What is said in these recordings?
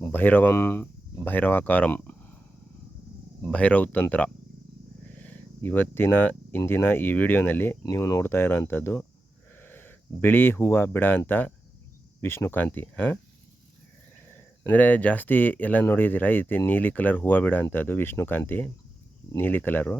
ಭೈರವಂ, ಭೈರವಾಕಾರಂ ಭೈರವ್ ತಂತ್ರ ಇವತ್ತಿನ, ಇಂದಿನ ಈ ವಿಡಿಯೋನಲ್ಲಿ ನೀವು ನೋಡ್ತಾ ಇರೋವಂಥದ್ದು ಬಿಳಿ ಹೂವು ಬಿಡ ಅಂತ ವಿಷ್ಣುಕಾಂತಿ, ಹಾಂ? ಅಂದರೆ ಜಾಸ್ತಿ ಎಲ್ಲ ನೋಡಿದ್ದೀರಾ? ಈ ನೀಲಿ ಕಲರ್ ಹೂವು ಬಿಡ ಅಂಥದ್ದು ವಿಷ್ಣುಕಾಂತಿ, ನೀಲಿ ಕಲರು.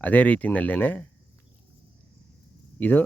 ಅದೇ ರೀತಿಯಲ್ಲೇ ಇದು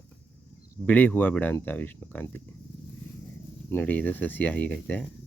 ಬಿಳಿ ಹೂವು ಬಿಡ ಅಂತ ವಿಷ್ಣುಕಾಂತಿ. ನೋಡಿ, ಇದು ಸಸ್ಯ ಹೀಗೈತೆ.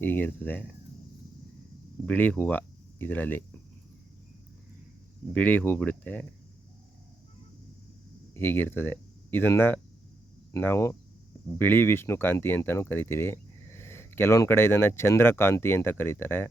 ಹೀಗಿರ್ತದೆ. ಬಿಳಿ ಹೂವು ಇದರಲ್ಲಿ. ಬಿಳಿ ಹೂ ಬಿಡುತ್ತೆ. ಹೀಗಿರ್ತದೆ. ಇದನ್ನು ನಾವು ಬಿಳಿ ವಿಷ್ಣುಕಾಂತಿ ಅಂತಲೂ ಕರಿತೀವಿ. ಕೆಲವೊಂದು ಕಡೆ ಇದನ್ನು ಚಂದ್ರಕಾಂತಿ ಅಂತ ಕರೀತಾರೆ.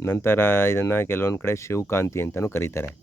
ನಂತರ ಇದನ್ನು ಕೆಲವೊಂದು ಕಡೆ ಶಿವಕಾಂತಿ ಅಂತಲೂ ಕರೀತಾರೆ.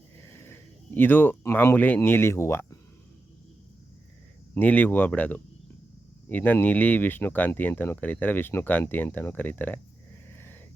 ಇದು ಮಾಮೂಲಿ ನೀಲಿ ಹೂವು. ನೀಲಿ ಹೂವು ಬಿಡೋದು. ಇದನ್ನ ನೀಲಿ ವಿಷ್ಣುಕಾಂತಿ ಅಂತಲೂ ಕರೀತಾರೆ ವಿಷ್ಣುಕಾಂತಿ ಅಂತಲೂ ಕರೀತಾರೆ.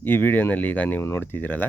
ಈ ವಿಡಿಯೋನಲ್ಲಿ ಈಗ ನೀವು ನೋಡ್ತಿದ್ದೀರಲ್ಲ,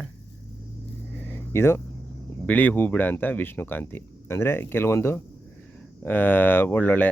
ಇದು ಬಿಳಿ ಹೂ ಬಿಡ ಅಂತ ವಿಷ್ಣುಕಾಂತಿ ಅಂದರೆ ಕೆಲವೊಂದು ಒಳ್ಳೊಳ್ಳೆ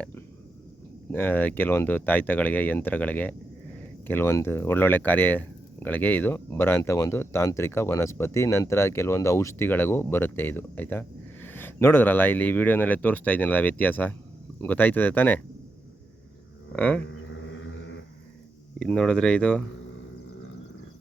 ಕೆಲವೊಂದು ತಾಯ್ತಗಳಿಗೆ, ಯಂತ್ರಗಳಿಗೆ, ಕೆಲವೊಂದು ಒಳ್ಳೊಳ್ಳೆ ಕಾರ್ಯಗಳಿಗೆ ಇದು ಬರೋಂಥ ಒಂದು ತಾಂತ್ರಿಕ ವನಸ್ಪತಿ, ನಂತರ ಕೆಲವೊಂದು ಔಷಧಿಗಳಿಗೂ ಬರುತ್ತೆ ಇದು, ಆಯಿತಾ? ನೋಡಿದ್ರಲ್ಲ, ಇಲ್ಲಿ ವಿಡಿಯೋನಲ್ಲೇ ತೋರಿಸ್ತಾ ಇದ್ದೀನಲ್ಲ ವ್ಯತ್ಯಾಸ? ಗೊತ್ತಾಯ್ತದೆ ತಾನೇ? ಇದು ನೋಡಿದ್ರೆ ಇದು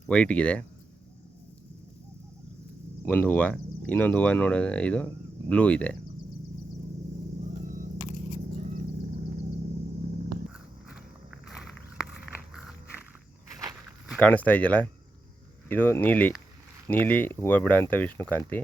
ವೈಟ್ಗಿದೆ ಒಂದು ಹೂವು. ಇನ್ನೊಂದು ಹೂವು ನೋಡಿದ್ರೆ ಇದು ಬ್ಲೂ ಇದೆ. ಕಾಣಿಸ್ತಾ ಇದೆಯಲ್ಲ? ಇದು ನೀಲಿ. ನೀಲಿ ಹೂವು ಬಿಡ ಅಂತ ವಿಷ್ಣುಕಾಂತಿ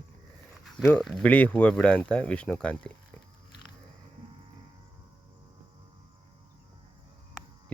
ಇದು ಬಿಳಿ ಹೂವು ಬಿಡ ಅಂತ ವಿಷ್ಣುಕಾಂತಿ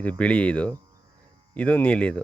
ಇದು ಬಿಳಿ ಇದು ಇದು ನೀಲಿದು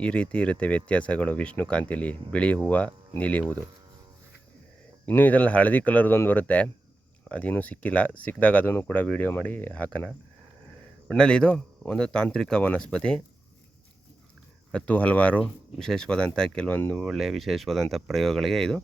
ಈ ರೀತಿ ಇರುತ್ತೆ ವ್ಯತ್ಯಾಸಗಳು. ವಿಷ್ಣುಕಾಂತಿಲಿ ಬಿಳಿ ಹೂವು, ನೀಲಿ ಹೂದು. ಇನ್ನೂ ಇದರಲ್ಲಿ ಹಳದಿ ಕಲರ್ದೊಂದು ಬರುತ್ತೆ. ಅದಿನ್ನೂ ಸಿಕ್ಕಿಲ್ಲ. ಸಿಕ್ಕಿದಾಗ ಅದನ್ನು ಕೂಡ ವೀಡಿಯೋ ಮಾಡಿ ಹಾಕೋಣ. ಒಟ್ಟಿನಲ್ಲಿ ಇದು ಒಂದು ತಾಂತ್ರಿಕ ವನಸ್ಪತಿ. ಹತ್ತು ಹಲವಾರು ವಿಶೇಷವಾದಂಥ, ಕೆಲವೊಂದು ಒಳ್ಳೆಯ ವಿಶೇಷವಾದಂಥ ಪ್ರಯೋಗಗಳಿಗೆ ಇದು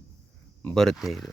ಬರುತ್ತೆ ಇದು.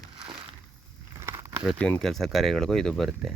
ಪ್ರತಿಯೊಂದು ಕೆಲಸ ಕಾರ್ಯಗಳಿಗೂ ಇದು ಬರುತ್ತೆ.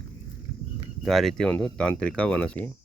ಇದು ಆ ರೀತಿ ಒಂದು ತಾಂತ್ರಿಕ ವನಸ್ಪತಿ.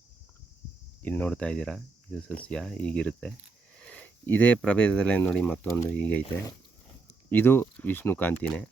ಇಲ್ಲಿ ನೋಡ್ತಾ ಇದ್ದೀರಾ? ಇದು ಸಸ್ಯ, ಹೀಗಿರುತ್ತೆ. ಇದೇ ಪ್ರಭೇದದಲ್ಲೇ ನೋಡಿ ಮತ್ತೊಂದು ಹೀಗೈತೆ. ಇದು ವಿಷ್ಣುಕಾಂತಿನೇ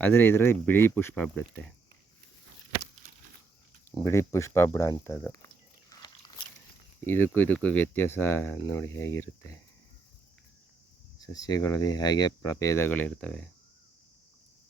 ಆದರೆ ಇದರಲ್ಲಿ ಬಿಳಿ ಪುಷ್ಪ ಬಿಡುತ್ತೆ. ಬಿಳಿ ಪುಷ್ಪ ಬಿಡ ಅಂಥದ್ದು ಇದಕ್ಕೂ ಇದಕ್ಕೂ ವ್ಯತ್ಯಾಸ ನೋಡಿ ಹೇಗಿರುತ್ತೆ. ಸಸ್ಯಗಳಲ್ಲಿ ಹೇಗೆ ಪ್ರಭೇದಗಳಿರ್ತವೆ.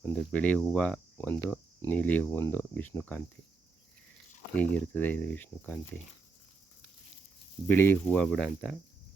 ಒಂದು ಬಿಳಿ ಹೂವು, ಒಂದು ನೀಲಿ ಹೂವು, ಒಂದು ವಿಷ್ಣುಕಾಂತಿ ಹೀಗಿರ್ತದೆ ಇದು ವಿಷ್ಣುಕಾಂತಿ ಬಿಳಿ ಹೂವು ಬಿಡ ಅಂತ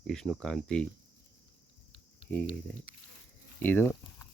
ವಿಷ್ಣುಕಾಂತಿ ಹೀಗಿದೆ. ಇದು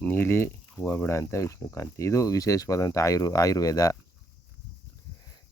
ನೀಲಿ ಹೂವು ಬಿಡ ಅಂತ ವಿಷ್ಣುಕಾಂತಿ ಇದು ವಿಶೇಷವಾದಂಥ ಆಯುರ್, ಆಯುರ್ವೇದ.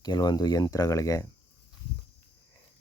ಕೆಲವೊಂದು ಯಂತ್ರಗಳಿಗೆ,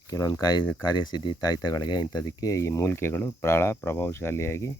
ಕೆಲವೊಂದು ಕಾರ್ಯ, ಕಾರ್ಯಸಿದ್ಧಿ ತಾಯ್ತಗಳಿಗೆ ಇಂಥದಕ್ಕೆ ಈ ಮೂಲಿಕೆಗಳು ಭಾಳ ಪ್ರಭಾವಶಾಲಿಯಾಗಿ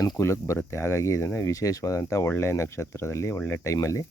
ಅನುಕೂಲಕ್ಕೆ ಬರುತ್ತೆ. ಹಾಗಾಗಿ ಇದನ್ನು ವಿಶೇಷವಾದಂಥ ಒಳ್ಳೆಯ ನಕ್ಷತ್ರದಲ್ಲಿ ಒಳ್ಳೆಯ ಟೈಮಲ್ಲಿ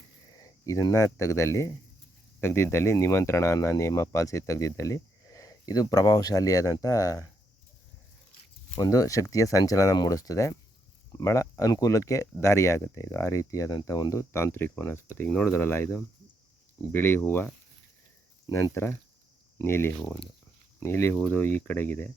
ಇದನ್ನು ತೆಗೆದಲ್ಲಿ ತೆಗೆದಿದ್ದಲ್ಲಿ ನಿಮಂತ್ರಣನ ನಿಯಮ, ಪಾಲಿಸಿ ತೆಗೆದಿದ್ದಲ್ಲಿ, ಇದು ಪ್ರಭಾವಶಾಲಿಯಾದಂಥ ಒಂದು ಶಕ್ತಿಯ ಸಂಚಲನ ಮೂಡಿಸ್ತದೆ. ಭಾಳ ಅನುಕೂಲಕ್ಕೆ ದಾರಿಯಾಗುತ್ತೆ ಇದು. ಆ ರೀತಿಯಾದಂಥ ಒಂದು ತಾಂತ್ರಿಕ ವನಸ್ಪತಿ. ಈಗ ನೋಡಿದ್ರಲ್ಲ ಇದು? ಬಿಳಿ ಹೂವು, ನಂತರ ನೀಲಿ ಹೂವು ನೀಲಿ ಹೂದು ಈ ಕಡೆಗಿದೆ.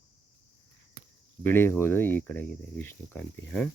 ಬಿಳಿ ಹೂದು ಈ ಕಡೆಗಿದೆ. ವಿಷ್ಣುಕಾಂತಿ ಹಾಂ?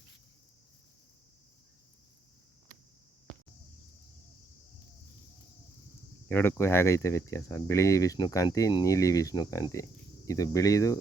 ಎರಡಕ್ಕೂ ಹೇಗೈತೆ ವ್ಯತ್ಯಾಸ? ಬಿಳಿ ವಿಷ್ಣುಕಾಂತಿ ನೀಲಿ ವಿಷ್ಣುಕಾಂತಿ ಇದು ಬಿಳಿದು,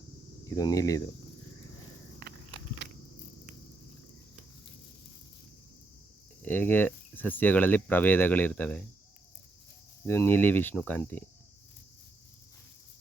ಇದು ನೀಲಿದು. ಹೇಗೆ ಸಸ್ಯಗಳಲ್ಲಿ ಪ್ರಭೇದಗಳಿರ್ತವೆ? ಇದು ನೀಲಿ ವಿಷ್ಣುಕಾಂತಿ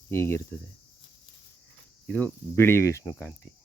ಹೀಗಿರ್ತದೆ. ಇದು ಬಿಳಿ ವಿಷ್ಣುಕಾಂತಿ